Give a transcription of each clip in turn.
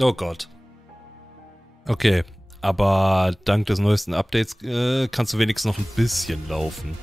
Oh Gott. Okay, aber dank des neuesten Updates äh, kannst du wenigstens noch ein bisschen laufen.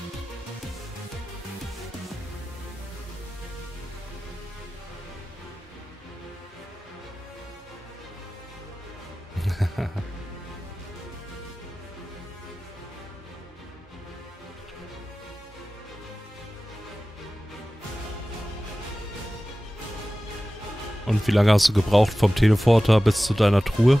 Lange hast du gebraucht vom Teleporter bis zu deiner Truhe?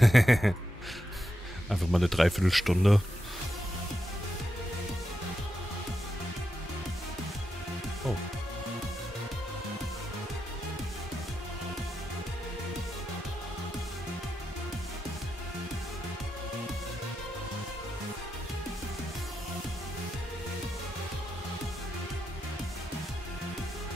Einfach mal eine Dreiviertelstunde.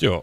Ja.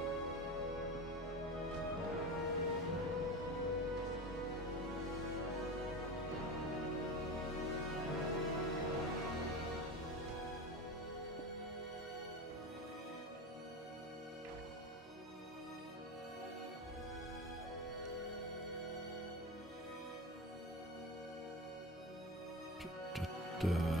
uh,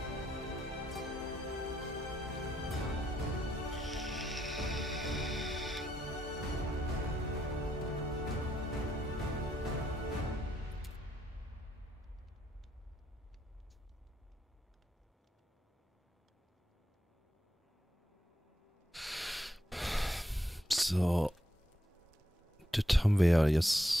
haben wir ja jetzt.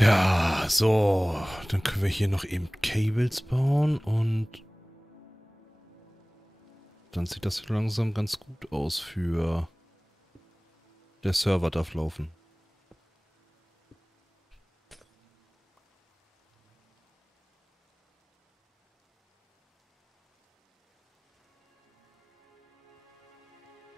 Ja, so. Dann können wir hier noch eben Cables bauen und dann sieht das langsam ganz gut aus für der Server darf laufen.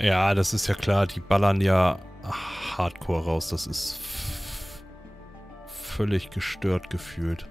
Ja, das ist ja klar. Die ballern ja hardcore raus. Das ist völlig gestört gefühlt.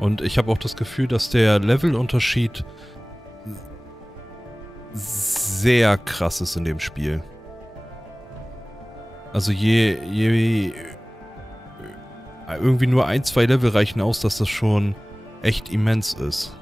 Und ich habe auch das Gefühl, dass der Levelunterschied sehr krass ist in dem Spiel. Also je, je... Irgendwie nur ein, zwei Level reichen aus, dass das schon echt immens ist.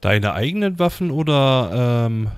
Deine eigenen Waffen oder ähm,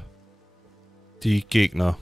die Gegner?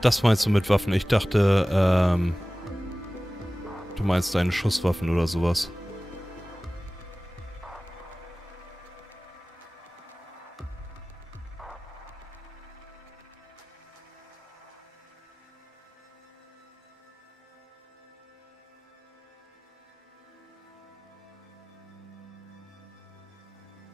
Das meinst du mit Waffen? Ich dachte, ähm... Du meinst deine Schusswaffen oder sowas.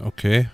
Okay.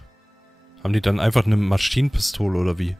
Haben die dann einfach eine Maschinenpistole oder wie?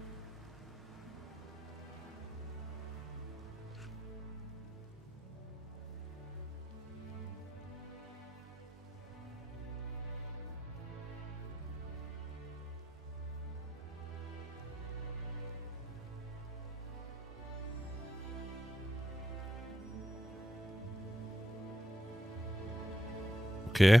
Okay.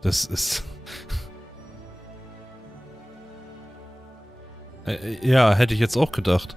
Das ist... Ja, hätte ich jetzt auch gedacht.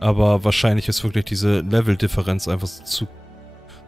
Aber wahrscheinlich ist wirklich diese Level-Differenz einfach zu,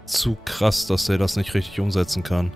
zu krass, dass er das nicht richtig umsetzen kann.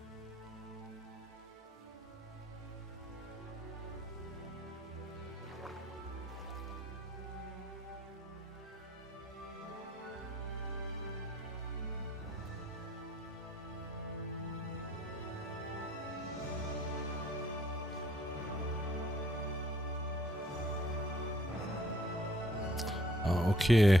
Okay.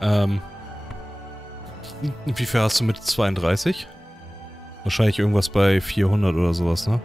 Ähm. Wie viel hast du mit 32? Wahrscheinlich irgendwas bei 400 oder sowas, ne?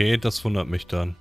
Okay, das wundert mich dann.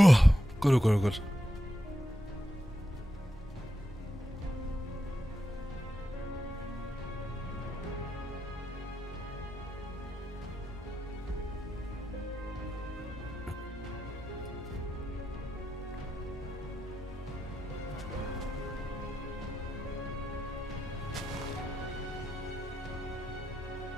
Oh, Gott, oh Gott, oh Gott.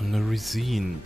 Eine Resin.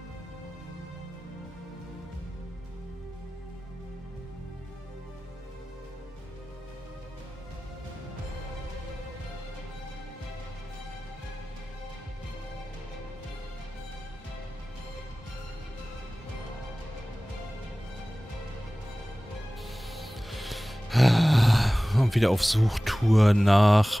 Und wieder auf Suchtour nach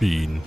Bean.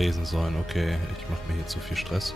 Lesen sollen. Okay, ich mache mir hier zu viel Stress.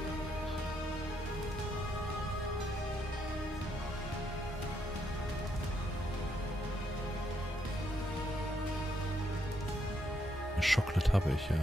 Schokolade habe ich, ja.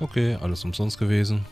Okay, alles umsonst gewesen.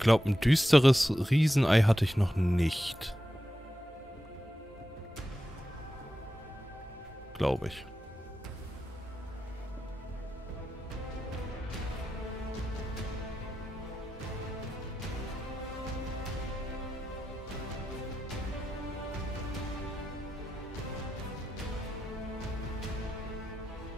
Glaube, ein düsteres Riesenei hatte ich noch nicht. Glaube ich.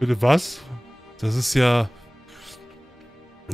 Bitte was? Das ist ja...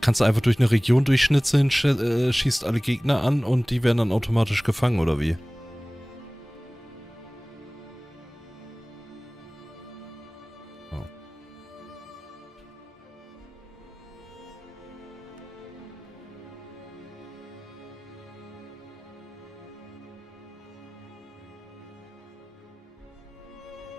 Kannst du einfach durch eine Region durchschnitzeln, sch äh, schießt alle Gegner an und die werden dann automatisch gefangen, oder wie?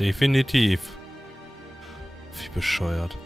Definitiv. Wie bescheuert.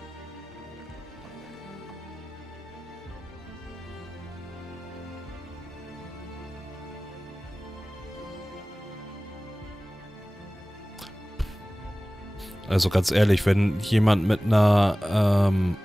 Also ganz ehrlich, wenn jemand mit einer ähm,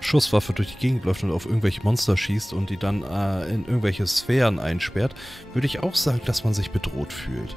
Schusswaffe durch die Gegend läuft und auf irgendwelche Monster schießt und die dann äh, in irgendwelche Sphären einsperrt, würde ich auch sagen, dass man sich bedroht fühlt.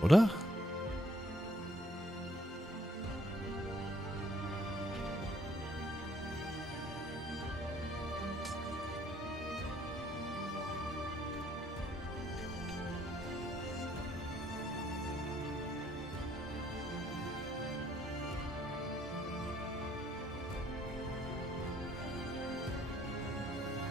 Oder?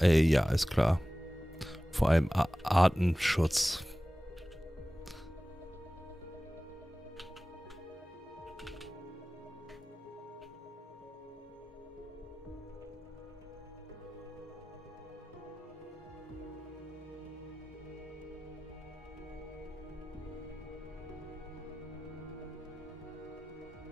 Äh, ja, ist klar. Vor allem Artenschutz.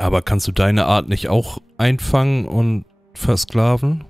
Aber kannst du deine Art nicht auch einfangen und versklaven?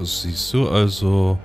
Siehst du also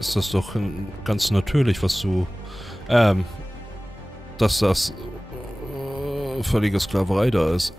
ist das doch ganz natürlich, was du... Ähm, dass das äh, völlige Sklaverei da ist.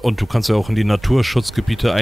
Und du kannst ja auch in die Naturschutzgebiete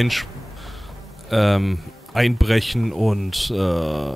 ähm, einbrechen und äh,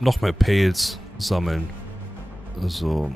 noch mehr Pales sammeln. Also,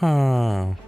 Huh.